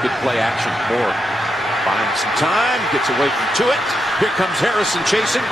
Good play action. Moore finds some time, gets away from to it. Here comes Harrison chasing.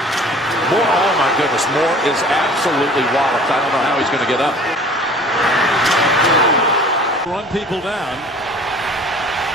Moore, oh my goodness, Moore is absolutely walloped. I don't know how he's going to get up. Run people down.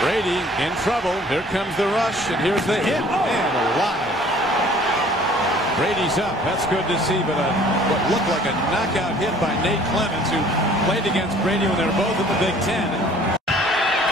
Brady in trouble. Here comes the rush, and here's the hit. Oh. And alive. Brady's up. That's good to see, but a, what looked like a knockout hit by Nate Clements, who played against Brady when they were both in the Big Ten.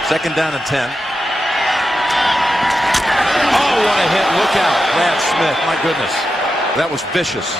Second down and 10. Oh, what a hit. Look out. Brad Smith. My goodness. That was vicious.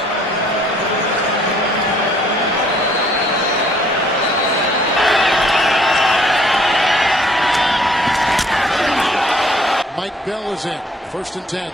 Mike Bell is in. First and 10.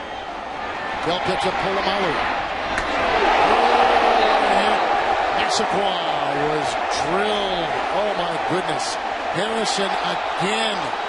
Bell picks up Polamalu. Massaquoi was drilled. Oh my goodness. Harrison again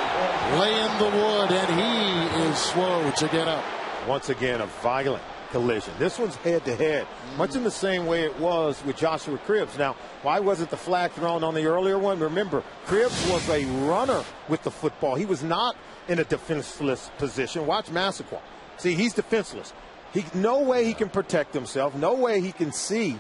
laying the wood, and he is slow to get up. Once again, a violent collision. This one's head to head, much in the same way it was with Joshua Cribbs. Now, why wasn't the flag thrown on the earlier one? Remember, Cribbs was a runner with the football. He was not in a defenseless position. Watch Massaquoi. See, he's defenseless. He no way he can protect himself. No way he can see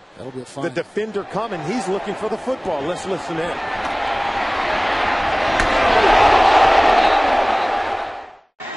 the defender coming. He's looking for the football. Let's listen in.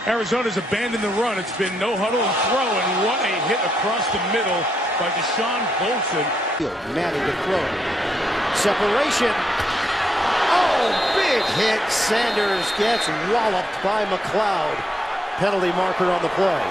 Arizona's abandoned the run. It's been no huddle and throw, and what a hit across the middle by Dashon Goldson. Matty to throw. Separation. Oh, big hit. Sanders gets walloped by McLeod. Penalty marker on the play.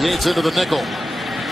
Yates into the nickel.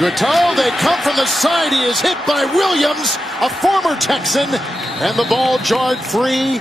Guiteau, they come from the side. He is hit by Williams, a former Texan, and the ball jarred free,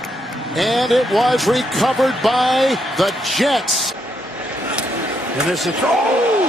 and it was recovered by the Jets. And this is Oh,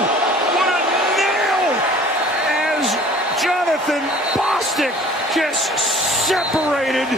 what a nail! As Jonathan Bostic just separated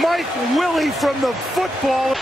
Mike Willie from the football.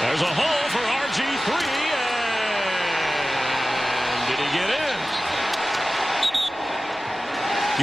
There's a hole for RG3, and did he get in?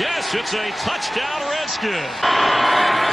Yes, it's a touchdown Redskin.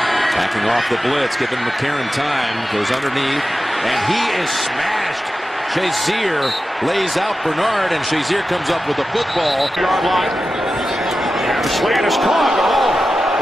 Backing off the blitz, giving McCarron time. Goes underneath, and he is smashed. Shazier lays out Bernard, and Shazier comes up with the football. Yard line. And the slant is caught. Oh,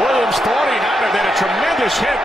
Williams thought he had it, then a tremendous hit.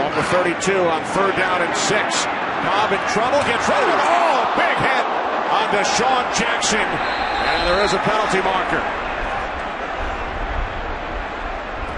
Number 32 on third down and six. Cobb in trouble, gets rid of it. Oh, big hit on DeSean Jackson. And there is a penalty marker.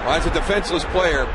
Well, that's a defenseless player.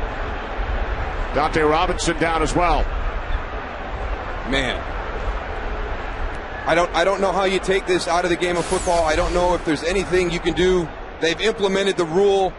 Dunta Robinson down as well. Man. I don't I don't know how you take this out of the game of football. I don't know if there's anything you can do. They've implemented the rule.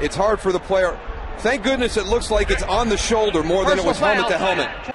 It's hard for the player. Thank goodness it looks like it's on the shoulder more than it was helmet to helmet.